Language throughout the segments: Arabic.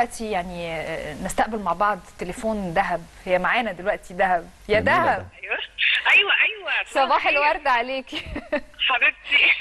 دلوقتي يعني نستقبل مع بعض تليفون ذهب. هي معانا دلوقتي ذهب. يا ذهب. أيوه. أيوه أيوه. صباح الورد عليكي. حبيبتي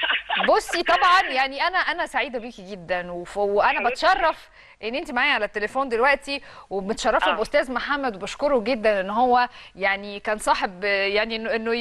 بصي طبعا يعني أنا أنا سعيدة بيكي جدا وف... وأنا. بتشرف إن انت معايا على التليفون دلوقتي ومتشرفه آه. بأستاذ محمد وبشكره جدا إن هو يعني كان صاحب يعني إنه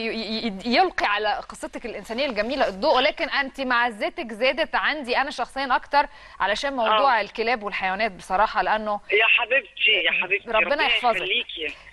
يلقي على قصتك الإنسانية الجميلة الضوء ولكن انت معزتك زادت عندي أنا شخصيا أكتر علشان موضوع آه. الكلاب والحيوانات بصراحة لأنه يا حبيبتي يا حبيبتي ربنا يحفظك.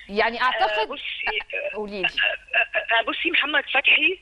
يعني آه، أعتقد بصي قولي لي آه، آه، بصي محمد فتحي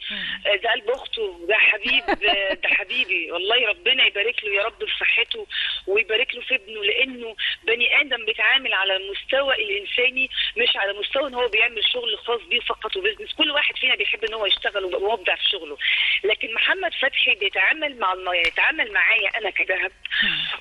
آه، ده قلب أخته ده حبيب آه، ده حبيبي. والله ربنا يبارك له يا رب في صحته ويبارك له في ابنه لأنه بني آدم بيتعامل على المستوى الإنساني مش على مستوى إن هو بيعمل شغل خاص بيه فقط وبزنس كل واحد فينا بيحب إن هو يشتغل ويبقى مبدع في شغله. لكن محمد فتحي بيتعامل مع الم- يتعامل معايا أنا كذهب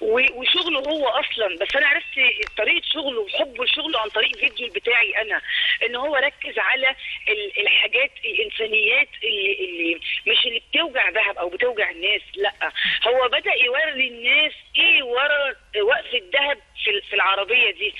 وشغله هو أصلا. بس أنا عرفت طريقة شغله وحبه لشغله عن طريق الفيديو بتاعي أنا. إن هو ركز على ال- الحاجات الإنسانيات اللي, اللي مش اللي بتوجع ذهب أو بتوجع الناس لأ. هو بدأ يوري الناس إيه ورا وقفه ذهب في في العربية دي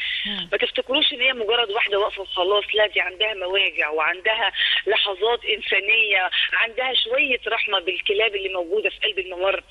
ما تفتكروش إن هي مجرد واحدة واقفة وخلاص لا دي عندها مواجع وعندها لحظات إنسانية عندها شوية رحمة بالكلاب اللي موجودة في قلب الممر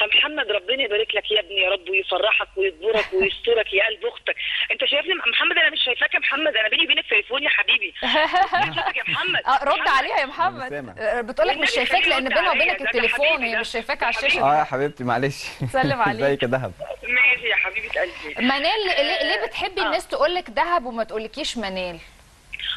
فمحمد ربنا يبارك لك يا ابني يا رب ويفرحك ويجبرك ويسترك يا قلب أختك أنت شايفني محمد أنا مش شايفاك يا محمد أنا بيني وبينك تليفون يا حبيبي شايفك يا محمد آه، رد. عليها يا محمد. آه، بتقولك مش والنبي شايفاك لأن بينها. وبينك التليفون هي. مش شايفاك على الشاشة. آه يا حبيبتي معلش سلم عليك. ازيك يا دهب ماشي يا حبيبة قلبي. منال ليه, ليه بتحبي آه. الناس تقولك ذهب وما تقولكيش منال؟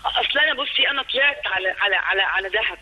أصل أنا بصي أنا طلعت على على على على دهب.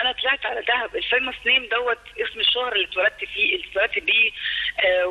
أنا طلعت على دهب. الفيموس نيم دوت اسم الشهر اللي اتولدت فيه اللي اتولدت بيه آه،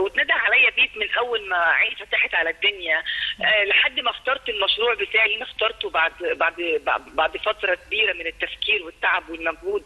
واتندى عليا بيه من أول ما عيني فتحت على الدنيا. آه، لحد ما اخترت المشروع بتاعي. أنا اخترته بعد بعد بعد- بعد فترة كبيرة من التفكير والتعب والمجهود.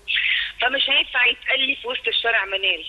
فمش هينفع يتقال لي في وسط الشارع منال.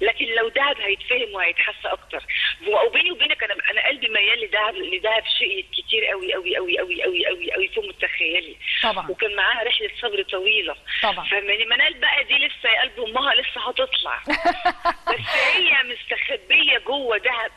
لكن لو دهب هيتفهم وهيتحس أكتر. وبيني وبينك أنا أنا قلبي ميال لدهب لدهب شيء كتير قوي قوي قوي قوي قوي قوي قوي فوق متخيلي. طبعا. وكان معاها رحلة صبر طويلة. طبعا. فمن منال بقى دي لسه يا قلب أمها لسه هتطلع. بس هي مستخبية جوه دهب.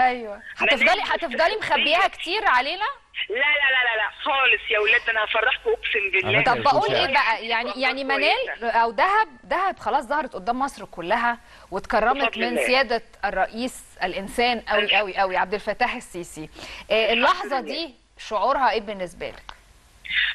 أيوه. هتفضلي هتفضلي مخبيها كتير علينا لا لا لا لا لا خالص يا ولاد أنا هفرحكم أقسم بالله. طب بقول إيه بقى؟ يعني يعني منال أو دهب دهب خلاص ظهرت قدام مصر كلها واتكرمت من الله. سيادة الرئيس الإنسان قوي قوي قوي عبد الفتاح السيسي. آه، اللحظة. دي شعورها إيه بالنسبة لك؟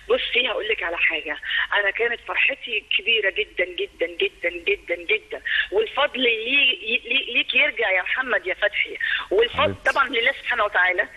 بصي هقول لك على حاجة. أنا كانت فرحتي كبيرة جدا جدا جدا جدا جدا. والفضل لي لي- ليك يرجع يا محمد يا فتحي. والفضل. طبعا لله سبحانه وتعالى.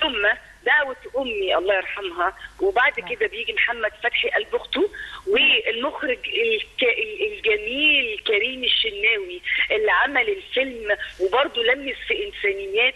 ثم دعوة أمي الله يرحمها. وبعد كده بيجي محمد فتحي قلب أخته والمخرج الك- الجميل كريم الشناوي اللي عمل الفيلم وبرضه لمس في إنسانيات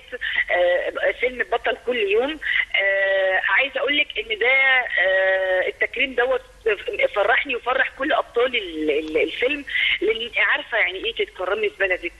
آه، فيلم بطل كل يوم. آه، عايزة أقول لك إن ده آه، التكريم دوت فرحني وفرح كل أبطال ال- ال- الفيلم. لأن عارفة يعني إيه تتكرمي في بلدك؟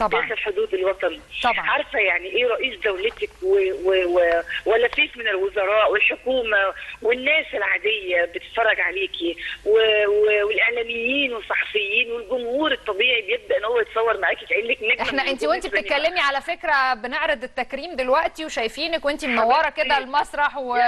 طبعا داخل حدود الوطن طبعا. عارفة يعني إيه رئيس دولتك و... و... و... ولفيف من الوزراء والحكومة والناس العادية بتتفرج عليكي و... و... والإعلاميين والصحفيين والجمهور الطبيعي بيبدأ إن هو يتصور معاكي كأنك نجمة إحنا انت وانت. بتتكلمي على فكرة بنعرض التكريم دلوقتي وشايفينك وانت منورة. كده المسرح و...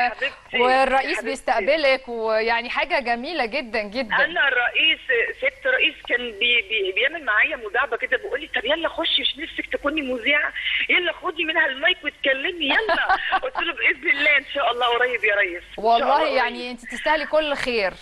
والرئيس. بيستقبلك ويعني حاجة جميلة جدا جدا أنا الرئيس ست رئيس كان بي بي بيعمل معايا مداعبة كده بيقول لي طب يلا خشي مش نفسك تكوني مذيعة. يلا خدي منها المايك واتكلمي يلا. قلت له بإذن الله إن شاء الله قريب يا ريس. والله الله يعني أنت تستاهلي كل خير.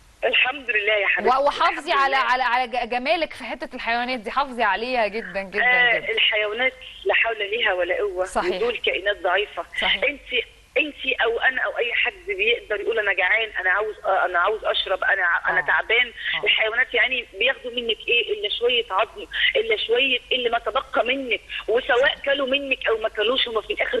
الحمد لله يا حبيبتي. وحافظي على. على على جمالك في حتة الحيوانات دي. حافظي عليها جدا جدا آه جدا. الحيوانات لا حول ليها ولا قوة صحيح. دول كائنات ضعيفة. صحيح. أنت انت أو أنا أو أي حد بيقدر يقول أنا جعان أنا عاوز آه أنا عاوز أشرب أنا أنا آه. تعبان آه. الحيوانات يعني بياخدوا منك إيه إلا شوية عظم إلا شوية اللي ما تبقى منك وسواء كلوا منك أو ما كلوش هم في الآخر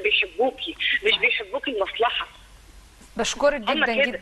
بيحبوكي مش. بيحبوكي المصلحة بشكرك جدا. جدا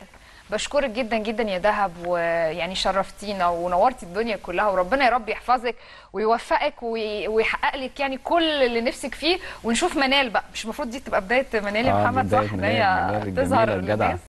بشكرك جدا جدا يا دهب ويعني شرفتينا ونورتي الدنيا كلها وربنا يا رب يحفظك ويوفقك وي- ويحقق لك يعني كل اللي نفسك فيه ونشوف منال بقى. مش المفروض دي تبقى بداية منال يا آه، محمد صح؟ ان هي تظهر. للناس.